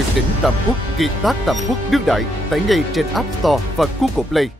tuyệt đỉnh tầm Quốc, kiệt tác tầm Quốc đương đại tải ngay trên App Store và Google Play.